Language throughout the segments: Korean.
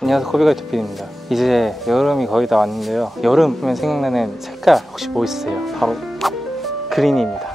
안녕하세요 코비가이트 PD입니다. 이제 여름이 거의 다 왔는데요. 여름 하면 생각나는 색깔 혹시 뭐 있으세요? 바로 그린입니다.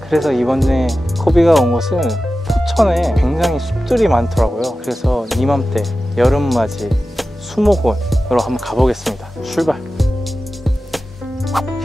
그래서 이번에 코비가 온 곳은 포천에 굉장히 숲들이 많더라고요. 그래서 이맘때 여름맞이 수목원으로 한번 가보겠습니다. 출발!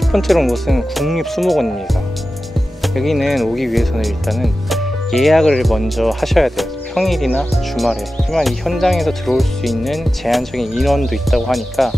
첫 번째로 온 곳은 국립수목원입니다. 여기는 오기 위해서는 일단은 예약을 먼저 하셔야 돼요 평일이나 주말에 하지만 이 현장에서 들어올 수 있는 제한적인 인원도 있다고 하니까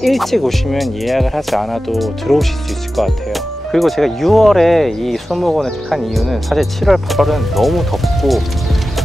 일찍 오시면 예약을 하지 않아도 들어오실 수 있을 것 같아요. 그리고 제가 6월에 이 수목원을 택한 이유는 사실 7월 8월은 너무 덥고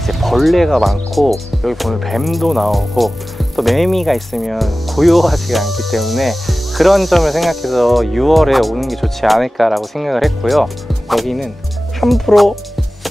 이제 벌레가 많고 여기 보면 뱀도 나오고 또 매미가 있으면 고요하지가 않기 때문에 그런 점을 생각해서 6월에 오는 게 좋지 않을까라고 생각을 했고요. 여기는 함부로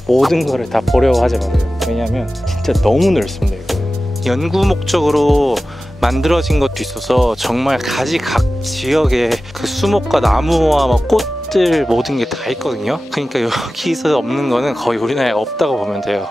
모든 거를 다 보려고 하지 마세요 왜냐하면 진짜 너무 넓습니다 이거. 연구 목적으로 만들어진 것도 있어서 정말 가지각 지역에 그 수목과 나무와 막 꽃들 모든 게 다 있거든요. 그러니까 여기서 없는 거는 거의 우리나라에 없다고 보면 돼요.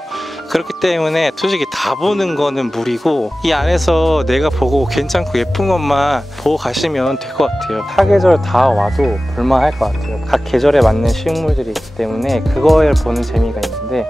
그렇기 때문에 솔직히 다 보는 거는 무리고 이 안에서 내가 보고 괜찮고 예쁜 것만 보고 가시면 될 것 같아요. 사계절 다 와도 볼만할 것 같아요. 각 계절에 맞는 식물들이 있기 때문에 그걸 보는 재미가 있는데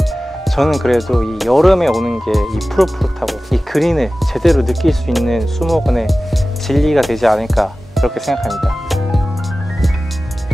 저는 그래도 이 여름에 오는 게 이 푸릇푸릇하고 이 그린을 제대로 느낄 수 있는 수목원의 진리가 되지 않을까 그렇게 생각합니다.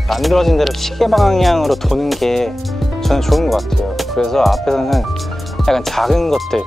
만들어진 대로 시계 방향으로 도는 게 저는 좋은 것 같아요. 그래서 앞에서는 약간 작은 것들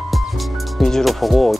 위주로 보고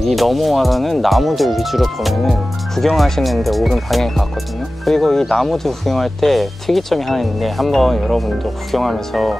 이 넘어와서는 나무들 위주로 보면은 구경하시는데 옳은 방향이 같거든요. 그리고 이 나무들 구경할 때 특이점이 하나 있는데 한번 여러분도 구경하면서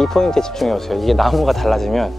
이 포인트에 집중해 보세요. 이게 나무가 달라지면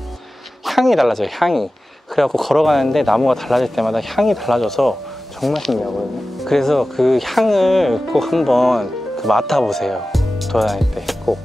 향이 달라져요 향이. 그래갖고 걸어가는데 나무가 달라질 때마다 향이 달라져서 정말 신기하거든요. 그래서 그 향을 꼭 한번 그 맡아보세요. 돌아다닐 때 꼭.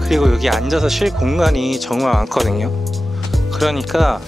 그리고 여기 앉아서 쉴 공간이 정말 많거든요. 그러니까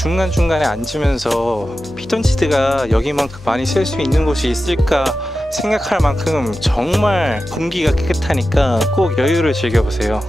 중간중간에 앉으면서 피톤치드가 여기만큼 많이 쓸 수 있는 곳이 있을까 생각할 만큼 정말 공기가 깨끗하니까 꼭 여유를 즐겨보세요.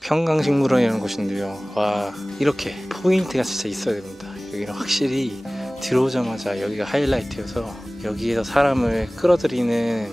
평강식물원이라는 곳인데요. 와 이렇게 포인트가 진짜 있어야 됩니다. 여기는 확실히 들어오자마자 여기가 하이라이트여서 여기에서 사람을 끌어들이는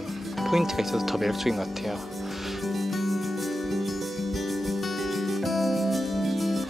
포인트가 있어서 더 매력적인 것 같아요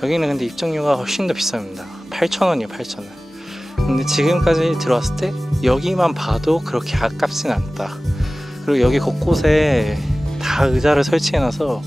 여기는 근데 입장료가 훨씬 더 비쌉니다. 8,000원이에요 8,000원. 근데 지금까지 들어왔을 때 여기만 봐도 그렇게 아깝진 않다. 그리고 여기 곳곳에 다 의자를 설치해놔서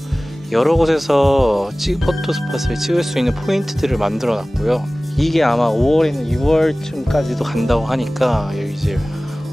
여러 곳에서 찍, 포토스팟을 찍을 수 있는 포인트들을 만들어 놨고요. 이게 아마 5월이나 6월쯤까지도 간다고 하니까 여기 이제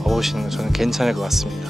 와보시는 거 저는 괜찮을 것 같습니다.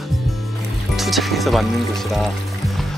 투자해서 만든 곳이라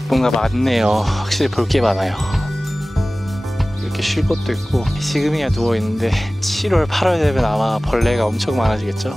뭔가 많네요. 확실히 볼 게 많아요 쉴 곳도 있고 지금이야 누워있는데 7월 8월 되면 아마 벌레가 엄청 많아지겠죠?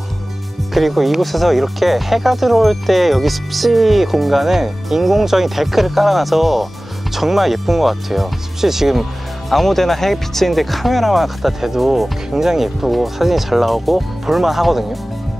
그리고 이곳에서 이렇게 해가 들어올 때 여기 습지 공간을 인공적인 데크를 깔아놔서 정말 예쁜 것 같아요. 습지 지금 아무데나 햇빛인데 카메라만 갖다 대도 굉장히 예쁘고 사진이 잘 나오고 볼만 하거든요.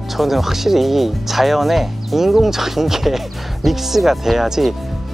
저는 확실히 이 자연에 인공적인 게 믹스가 돼야지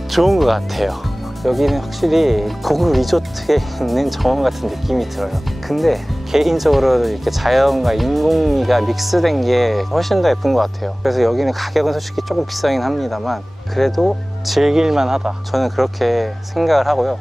좋은 것 같아요 여기는 확실히 고급 리조트에 있는 정원 같은 느낌이 들어요. 근데 개인적으로 이렇게 자연과 인공미가 믹스된 게 훨씬 더 예쁜 것 같아요. 그래서 여기는 가격은 솔직히 조금 비싸긴 합니다만 그래도 즐길만 하다. 저는 그렇게 생각을 하고요.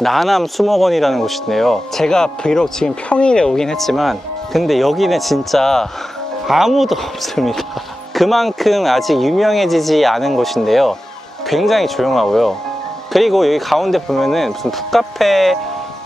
나남 수목원이라는 곳인데요. 제가 비록 지금 평일에 오긴 했지만 근데 여기는 진짜 아무도 없습니다. 그만큼 아직 유명해지지 않은 곳인데요 굉장히 조용하고요. 그리고 여기 가운데 보면은 무슨 북카페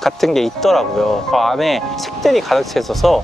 같은 게 있더라고요. 그 안에 책들이 가득 차 있어서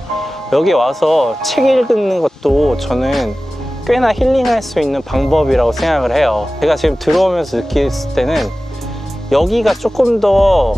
여기 와서 책 읽는 것도 저는 꽤나 힐링할 수 있는 방법이라고 생각을 해요. 제가 지금 들어오면서 느꼈을 때는 여기가 조금 더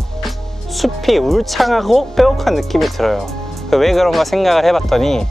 숲이 울창하고 빼곡한 느낌이 들어요. 왜 그런가 생각을 해봤더니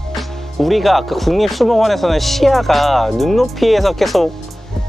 우리가 아까 국립수목원에서는 시야가 눈높이에서 계속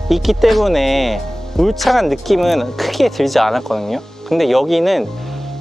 있기 때문에 울창한 느낌은 크게 들지 않았거든요 근데 여기는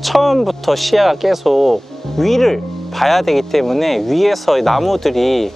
처음부터 시야가 계속 위를 봐야 되기 때문에 위에서 나무들이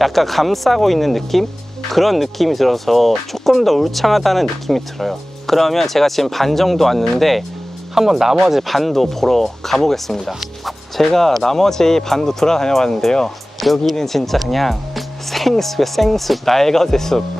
약간 감싸고 있는 느낌? 그런 느낌이 들어서 조금 더 울창하다는 느낌이 들어요. 그러면 제가 지금 반 정도 왔는데 한번 나머지 반도 보러 가보겠습니다. 제가 나머지 반도 돌아다녀 봤는데요. 여기는 진짜 그냥 생숲이야, 생숲, 낡아진 숲.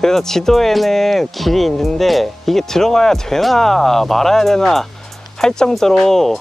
그래서 지도에는 길이 있는데 이게 들어가야 되나 말아야 되나 할 정도로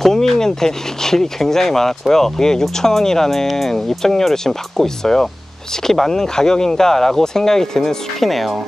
고민은 된 길이 굉장히 많았고요. 이게 6,000원이라는 입장료를 지금 받고 있어요. 솔직히 맞는 가격인가 라고 생각이 드는 숲이네요.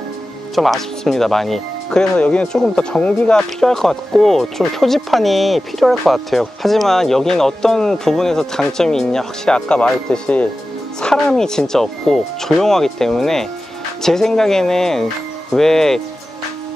좀 아쉽습니다, 많이. 그래서 여기는 조금 더 정비가 필요할 것 같고 좀 표지판이 필요할 것 같아요. 하지만 여기는 어떤 부분에서 장점이 있냐 확실히 아까 말했듯이 사람이 진짜 없고 조용하기 때문에 제 생각에는 왜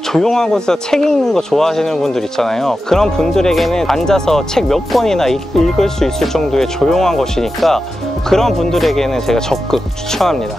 조용한 곳에서 책 읽는 거 좋아하시는 분들 있잖아요. 그런 분들에게는 앉아서 책 몇 권이나 읽- 읽을 수 있을 정도의 조용한 곳이니까 그런 분들에게는 제가 적극 추천합니다.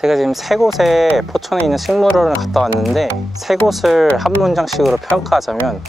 제가 지금 세 곳에 포천에 있는 식물원을 갔다 왔는데 세 곳을 한 문장씩으로 평가하자면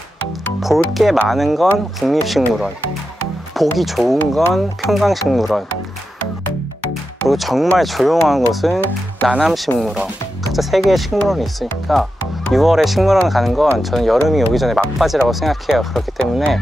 볼 게 많은 건 국립식물원, 보기 좋은 건 평강식물원, 그리고 정말 조용한 곳은 나남식물원. 각자 세 개의 식물원이 있으니까 6월에 식물원 가는 건 저는 여름이 오기 전에 막바지라고 생각해요. 그렇기 때문에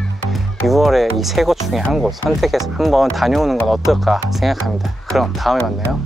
6월에 이 세 곳 중에 한 곳 선택해서 한번 다녀오는 건 어떨까 생각합니다. 그럼 다음에 만나요.